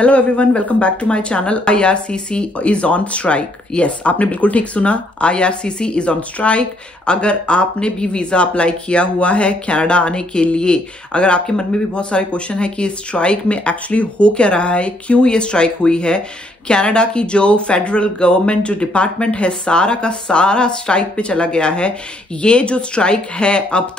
Hello everyone welcome back to my channel IRCC is on strike yes आपने बिल्कुल ठीक सुना। आईआरसीसी इज़ ऑन स्ट्राइक अगर आपने भी वीज़ा अप्लाई किया हुआ है कनाडा आने के लिए, अगर आपके मन में भी बहुत सारे क्वेश्चन है कि स्ट्राइक में एक्चुअली हो क्या रहा है, क्यों ये स्ट्राइक हुई है कनाडा की जो फेडरल गवर्नमेंट जो डिपार्टमेंट है, सारा का सारा स्ट्राइक पे चला गया है। ये जो स्ट्राइक है, अब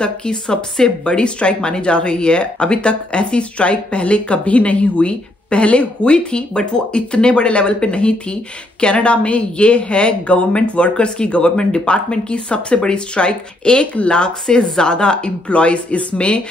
तक की सबसे बड़ी स्ट्राइक मानी जा रही है। अभी तक ऐसी स्ट्राइक पहले कभी नहीं हुई। पहले हुई थी बट वो इतने बड़े लेवल पे नहीं थी। कनाडा में ये है गवर्नमेंट वर्कर्स की गवर्नमेंट डिपार्टमेंट की सबसे बड़ी स्ट्राइक एक लाख से ज़्यादा इंप्लॉयज इसमें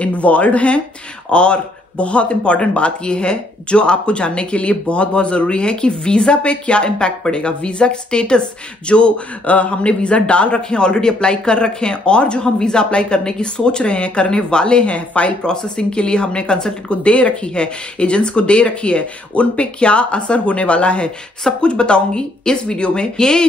इन्वॉल्व हैं। और बहुत इंपॉर्टेंट बात यह है जो आपको जानने के लिए बहुत बहुत ज़रूरी है कि वीज़ा पे क्या इंपैक्ट पड़ेगा। वीज़ा स्टेटस जो आ, हमने वीज़ा डाल रखे हैं ऑलरेडी अप्लाई कर रखे हैं और जो हम वीज़ा अप्लाई करने की सोच रहे हैं करने वाले हैं फ़ाइल प्रोसेसिंग के लिए हमने कंसल्टेंट को दे रखी है एजेंट्स को दे रखी है उन पे क्या असर होने वाला है सब कुछ बताऊँगी इस वीडियो में। ये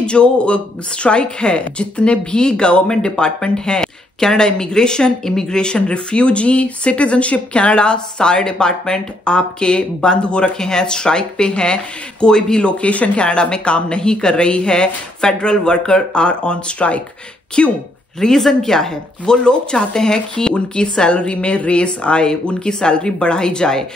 जो स्ट्राइक है जितने भी गवर्नमेंट डिपार्टमेंट हैं Canada immigration immigration refugee citizenship Canada सारे डिपार्टमेंट आपके बंद हो रखे हैं स्ट्राइक पे हैं। कोई भी लोकेशन कनाडा में काम नहीं कर रही है। Federal worker are on strike क्यों? रीजन क्या है? वो लोग चाहते हैं कि उनकी सैलरी में रेस आए, उनकी सैलरी बढ़ाई जाए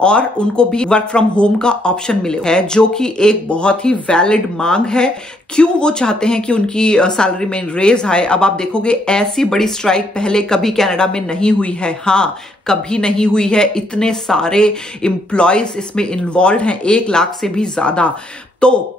और उनको भी वर्क फ्रॉम होम का ऑप्शन मिले। है जो कि एक बहुत ही वैलिड मांग है। क्यों वो चाहते हैं कि उनकी सैलरी में रेज आए? अब आप देखोगे, ऐसी बड़ी स्ट्राइक पहले कभी कनाडा में नहीं हुई है। हाँ कभी नहीं हुई है। इतने सारे इंप्लॉयज इसमें इन्वॉल्व हैं, एक लाख से भी ज़्यादा। तो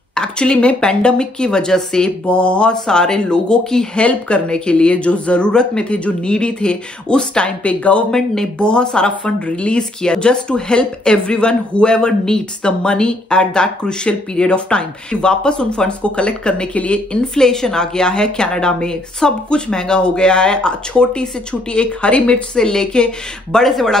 एक्चुअली में पैंडमिक की वजह से बहुत सारे लोगों की हेल्प करने के लिए जो ज़रूरत में थे, जो नीडी थे, उस टाइम पे गवर्नमेंट ने बहुत सारा फंड रिलीज़ किया just to help everyone whoever needs the money at that crucial period of time वापस उन फंड्स को कलेक्ट करने के लिए इन्फ्लेशन आ गया है कनाडा में। सब कुछ महँगा हो गया है। छोटी से छोटी एक हरी मिर्च से लेके बड़े से बड़ा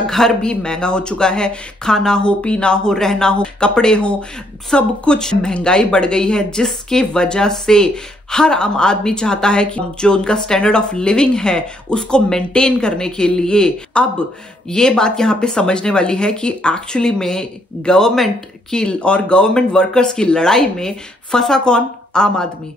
घर भी महँगा हो चुका है। खाना हो, पीना हो, रहना हो, कपड़े हो, सब कुछ महँगाई बढ़ गई है, जिसके वजह से हर आम आदमी चाहता है कि जो उनका स्टैंडर्ड ऑफ़ लिविंग है, उसको मेंटेन करने के लिए। अब ये बात यहाँ पे समझने वाली है कि एक्चुअली में गवर्नमेंट की और गवर्नमेंट वर्कर्स की लड़ाई में फंसा कौन? आम आदमी।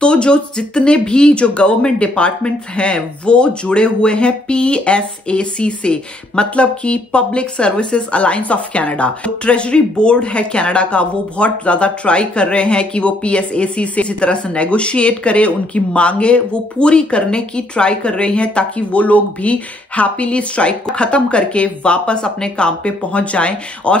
तो जो जितने भी जो गवर्नमेंट डिपार्टमेंट्स हैं, वो जुड़े हुए हैं पीएसएसी से। मतलब कि public services alliance of Canada treasury board है कनाडा का, वो बहुत ज़्यादा ट्राई कर रहे हैं कि वो पीएसएसी से इसी तरह से नेगोशिएट करे, उनकी मांगे वो पूरी करने की ट्राई कर रही हैं, ताकि वो लोग भी हैप्पीली स्ट्राइक को खत्म करके वापस अपने काम पे पहुँच जाएँ और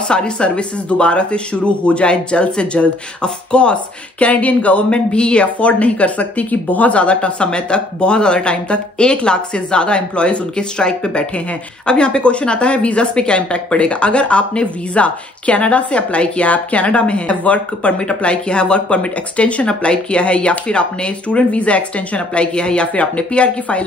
सारी सर्विसेज़ दोबारा से शुरू हो जाए जल्द से जल्द। ऑफकोर्स कैनेडियन गवर्नमेंट भी ये अफोर्ड अफोर्ड नहीं कर सकती कि बहुत ज़्यादा समय तक, बहुत ज़्यादा टाइम तक एक लाख से ज़्यादा एम्प्लॉयज़ उनके स्ट्राइक पे बैठे हैं। अब यहाँ पे क्वेश्चन आता है वीज़ा पे क्या इंपैक्ट पड़ेगा? अगर आपने वीज़ा कैनेडा से अप्लाई किया है, आप कैनेडा में है वर्क परमिट अप्लाई किया है वर्क परमिट एक्सटेंशन अप्लाई किया है, या फिर आपने स्टूडेंट वीज़ा एक्सटेंशन अप्लाई किया है, या फिर आपने पीआर की फ़ाइल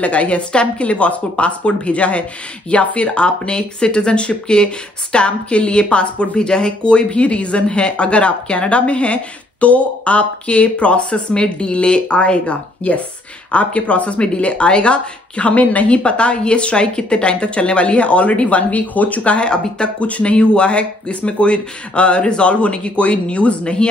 लगाई है स्टैंप के लिए पासपोर्ट भेजा है, या फिर आपने सिटीजनशिप के स्टैंप के लिए पासपोर्ट भेजा है, कोई भी रीजन है, अगर आप कैनेडा में हैं तो आपके प्रोसेस में डिले आएगा। यस yes, आपके प्रोसेस में डिले आएगा। कि हमें नहीं पता ये स्ट्राइक कितने टाइम तक चलने वाली है। ऑलरेडी वन वीक हो चुका है। अभी तक कुछ नहीं हुआ है। इसमें कोई रिजॉल्व होने की कोई न्यूज़ नहीं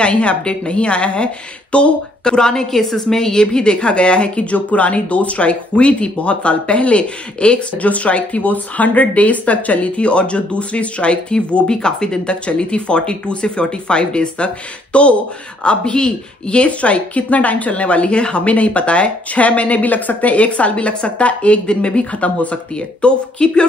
आई है अपडेट नहीं आया है। तो पुराने केसेस में ये भी देखा गया है कि जो पुरानी दो स्ट्राइक हुई थी बहुत साल पहले, एक जो स्ट्राइक थी वो 100 डेज़ तक चली थी और जो दूसरी स्ट्राइक थी वो भी काफ़ी दिन तक चली थी 42 से 45 डेज़ तक। तो अभी ये स्ट्राइक कितना टाइम चलने वाली है, हमें नहीं पता है। छह महीने भी लग सकते हैं, एक साल भी लग सकता है। एक दिन में भी खत्म हो सकती है। तो कीप योर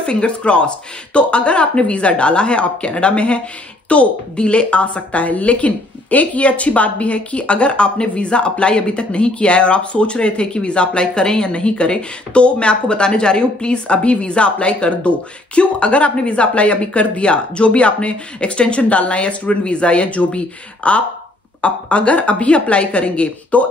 फिंगर्स क्रॉस्ड तो अगर आपने वीज़ा डाला है, आप कैनेडा में है तो डिले आ सकता है। लेकिन एक ये अच्छी बात भी है कि अगर आपने वीज़ा अप्लाई अभी तक नहीं किया है और आप सोच रहे थे कि वीज़ा अप्लाई करें या नहीं करें तो मैं आपको बताने जा रही हूँ प्लीज़ अभी वीज़ा अप्लाई कर दो। क्यों? अगर आपने वीज़ा अप्लाई अभी कर दिया, जो भी आपने एक्सटेंशन डालना है या स्टूडेंट वीज़ा या जो भी, आप अगर अभी अप्लाई करेंगे तो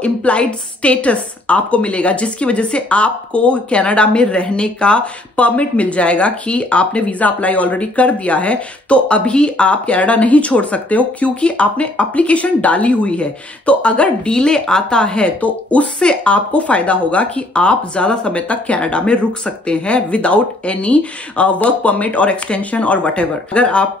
इम्प्लाइड स्टेटस आपको मिलेगा, जिसकी वजह से आपको कनाडा में रहने का परमिट मिल जाएगा कि आपने वीज़ा अप्लाई ऑलरेडी कर दिया है तो अभी आप कनाडा नहीं छोड़ सकते हो, क्योंकि आपने एप्लीकेशन डाली हुई है। तो अगर डीले आता है तो उससे आपको फ़ायदा होगा कि आप ज़्यादा समय तक कनाडा में रुक सकते हैं विदाउट एनी वर्क परमिट और एक्सटेंशन और वट अगर आप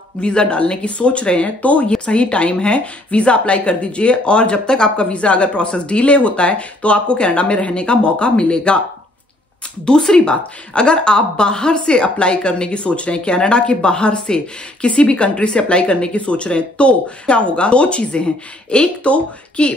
वीज़ा डालने की सोच रहे हैं तो ये सही टाइम है, वीज़ा अप्लाई कर दीजिए और जब तक आपका वीज़ा अगर प्रोसेस डिले होता है तो आपको कनाडा में रहने का मौका मिलेगा। दूसरी बात, अगर आप बाहर से अप्लाई करने की सोच रहे हैं कनाडा के बाहर से किसी भी कंट्री से अप्लाई करने की सोच रहे हैं तो क्या होगा? दो चीज़ें हैं। एक तो कि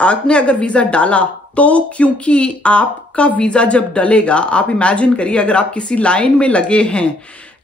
आपने अगर वीज़ा डाला तो क्योंकि आपका वीज़ा जब डलेगा, आप इमेजिन करिए, अगर आप किसी लाइन में लगे हैं,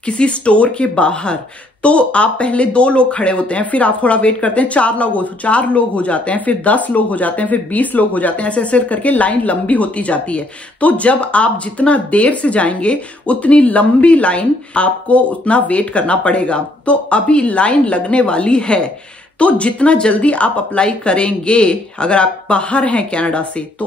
किसी स्टोर के बाहर तो आप पहले दो लोग खड़े होते हैं, फिर आप थोड़ा वेट करते हैं, चार लोग हो, चार लोग हो जाते हैं, फिर दस लोग हो जाते हैं, फिर बीस लोग हो जाते हैं, ऐसे ऐसे करके लाइन लंबी होती जाती है। तो जब आप जितना देर से जाएँगे, उतनी लंबी लाइन आपको उतना वेट करना पड़ेगा। तो अभी लाइन लगने वाली है। तो जितना जल्दी आप अप्लाई करेंगे, अगर आप बाहर हैं कनाडा से तो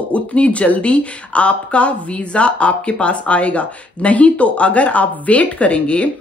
उतनी जल्दी आपका वीज़ा आपके पास आएगा। नहीं तो अगर आप वेट करेंगे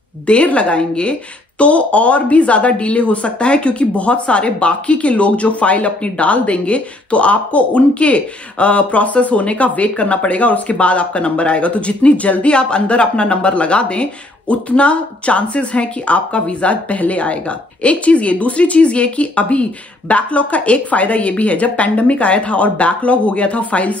देर लगाएँगे तो और भी ज़्यादा डिले हो सकता है क्योंकि बहुत सारे बाकी के लोग जो फ़ाइल अपनी डाल देंगे तो आपको उनके प्रोसेस होने का वेट करना पड़ेगा और उसके बाद आपका नंबर आएगा। तो जितनी जल्दी आप अंदर अपना नंबर लगा दें, उतना चांसेस है कि आपका वीज़ा पहले आएगा। एक चीज़ ये, दूसरी चीज़ ये कि अभी बैकलॉग का एक फ़ायदा ये भी है, जब पैंडमिक आया था और बैकलॉग हो गया था फाइल्स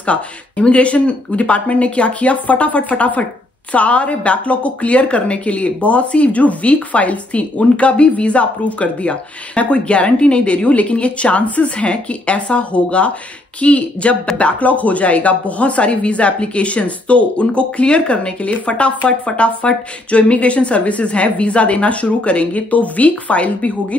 का इमिग्रेशन डिपार्टमेंट ने क्या किया, फटाफट फटाफट सारे बैकलॉग को क्लियर करने के लिए बहुत सी जो वीक फाइल्स थी, उनका भी वीज़ा अप्रूव कर दिया। मैं कोई गारंटी नहीं दे रही हूँ, लेकिन ये चांसेस हैं कि ऐसा होगा कि जब बैकलॉग हो जाएगा, बहुत सारी वीज़ा एप्लीकेशंस तो उनको क्लियर करने के लिए फटाफट फटाफट जो इमिग्रेशन सर्विसेज़ हैं वीज़ा देना शुरू करेंगे। तो वीक फ़ाइल भी होगी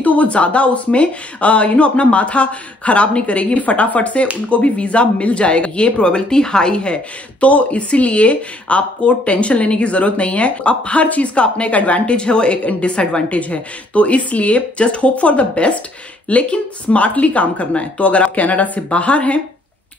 तो वो ज़्यादा उसमें यू नो अपना माथा खराब नहीं करेगी। फटाफट से उनको भी वीज़ा मिल जाएगा। ये प्रोबेबिलिटी हाई है। तो इसीलिए आपको टेंशन लेने की ज़रूरत नहीं है। अब हर चीज़ का अपना एक एडवांटेज है, वो एक डिसएडवांटेज है। तो इसलिए just hope for the best लेकिन स्मार्टली काम करना है। तो अगर आप कनाडा से बाहर हैं,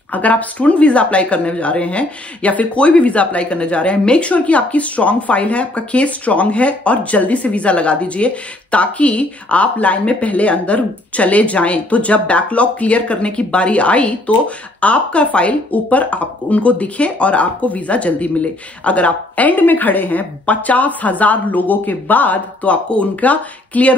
अगर आप स्टूडेंट वीज़ा अप्लाई करने जा रहे हैं, या फिर कोई भी वीज़ा अप्लाई करने जा रहे हैं मेक श्योर sure कि आपकी स्ट्रांग फ़ाइल है, आपका केस स्ट्रांग है, और जल्दी से वीज़ा लगा दीजिए, ताकि आप लाइन में पहले अंदर चले जाएँ। तो जब बैकलॉग क्लियर करने की बारी आई तो आपका फ़ाइल ऊपर आप, उनको दिखे और आपको वीज़ा जल्दी मिले। अगर आप एंड में खड़े हैं, पचास हज़ार लोगों के बाद तो आपको उनका क्लियर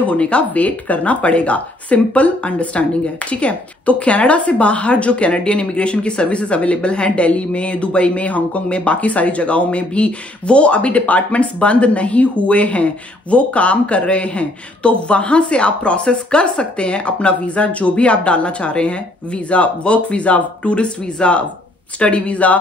होने का वेट करना पड़ेगा। सिंपल अंडरस्टैंडिंग है, ठीक है? तो कनाडा से बाहर जो कैनेडियन इमिग्रेशन की सर्विसेज़ अवेलेबल हैं, दिल्ली में, दुबई में, हांगकांग में, बाकी सारी जगहों में भी, वो अभी डिपार्टमेंट्स बंद नहीं हुए हैं, वो काम कर रहे हैं। तो वहाँ से आप प्रोसेस कर सकते हैं अपना वीज़ा जो भी आप डालना चाह रहे हैं visa work visa tourist visa study visa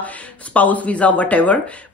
spouse visa what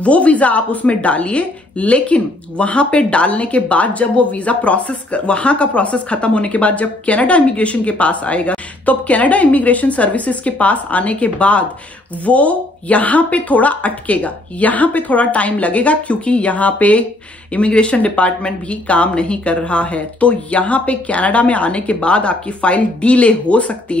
वो वीज़ा आप उसमें डालिए, लेकिन वहाँ पे डालने के बाद जब वो वीज़ा प्रोसेस वहाँ का प्रोसेस खत्म होने के बाद जब कनाडा इमिग्रेशन के पास आएगा तो अब कैनेडा इमिग्रेशन सर्विसेज़ के पास आने के बाद वो यहाँ पे थोड़ा अटकेगा, यहाँ पे थोड़ा टाइम लगेगा, क्योंकि यहाँ पे इमिग्रेशन डिपार्टमेंट भी काम नहीं कर रहा है। तो यहाँ पे कनाडा में आने के बाद आपकी फ़ाइल डीले हो सकती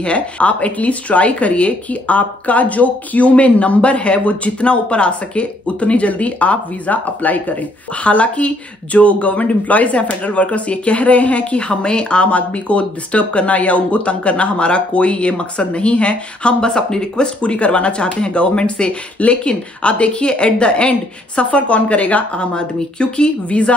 है। आप एटलीस्ट ट्राई करिए कि आपका जो क्यू में नंबर है, वो जितना ऊपर आ सके, उतनी जल्दी आप वीज़ा अप्लाई करें। हालाँकि जो गवर्नमेंट इंप्लॉयज हैं फेडरल वर्कर्स ये कह रहे हैं कि हमें आम आदमी को डिस्टर्ब करना या उनको तंग करना हमारा कोई ये मकसद नहीं है। हम बस अपनी रिक्वेस्ट पूरी करवाना चाहते हैं गवर्नमेंट से। लेकिन आप देखिए एट द एंड सफ़र कौन करेगा? आम आदमी। क्योंकि वीज़ा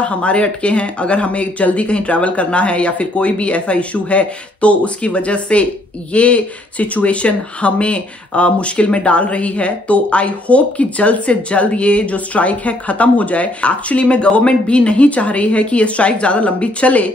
हमारे अटके हैं। अगर हमें जल्दी कहीं ट्रैवल करना है या फिर कोई भी ऐसा इशू है तो उसकी वजह से ये सिचुएशन हमें आ, मुश्किल में डाल रही है। तो आई होप कि जल्द से जल्द ये जो स्ट्राइक है खत्म हो जाए। एक्चुअली में गवर्नमेंट भी नहीं चाह रही है कि ये स्ट्राइक ज़्यादा लंबी चले।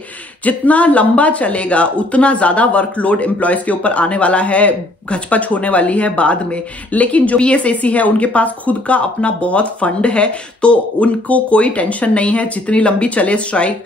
जितना लंबा चलेगा, उतना ज़्यादा वर्कलोड एम्प्लॉयज़ के ऊपर आने वाला है, घचपच होने वाली है बाद में। लेकिन जो पीएसएसी है, उनके पास खुद का अपना बहुत फंड है तो उनको कोई टेंशन नहीं है। जितनी लंबी चले स्ट्राइक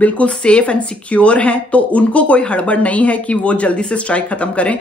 बिल्कुल सेफ़ एंड सिक्योर है तो उनको कोई हड़बड़ नहीं है कि वो जल्दी से स्ट्राइक खत्म करें।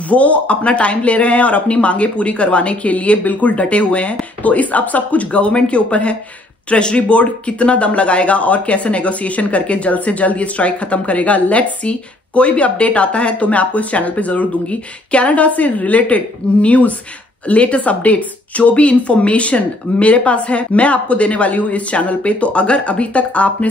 वो अपना टाइम ले रहे हैं और अपनी मांगे पूरी करवाने के लिए बिल्कुल डटे हुए हैं। तो इस अब सब कुछ गवर्नमेंट के ऊपर है। ट्रेजरी बोर्ड कितना दम लगाएगा और कैसे नेगोशिएशन करके जल्द से जल्द ये स्ट्राइक खत्म करेगा? लेट्स सी कोई भी अपडेट आता है तो मैं आपको इस चैनल पे ज़रूर दूँगी। कनाडा से रिलेटेड न्यूज़ लेटेस्ट अपडेट्स जो भी इंफॉर्मेशन मेरे पास है, मैं आपको देने वाली हूँ इस चैनल पे। तो अगर अभी तक आपने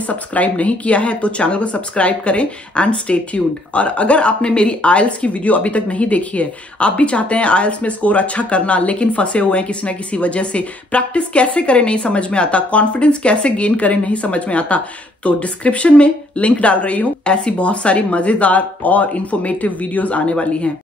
सब्सक्राइब नहीं किया है तो चैनल को सब्सक्राइब करें एंड स्टे ट्यून्ड और अगर आपने मेरी आयल्स की वीडियो अभी तक नहीं देखी है, आप भी चाहते हैं आयल्स में स्कोर अच्छा करना, लेकिन फंसे हुए हैं किसी ना किसी वजह से प्रैक्टिस कैसे करें नहीं समझ में आता कॉन्फिडेंस कैसे गेन करें नहीं समझ में आता तो डिस्क्रिप्शन में लिंक डाल रही हूँ। ऐसी बहुत सारी मज़ेदार और इन्फॉर्मेटिव वीडियोस आने वाली हैं।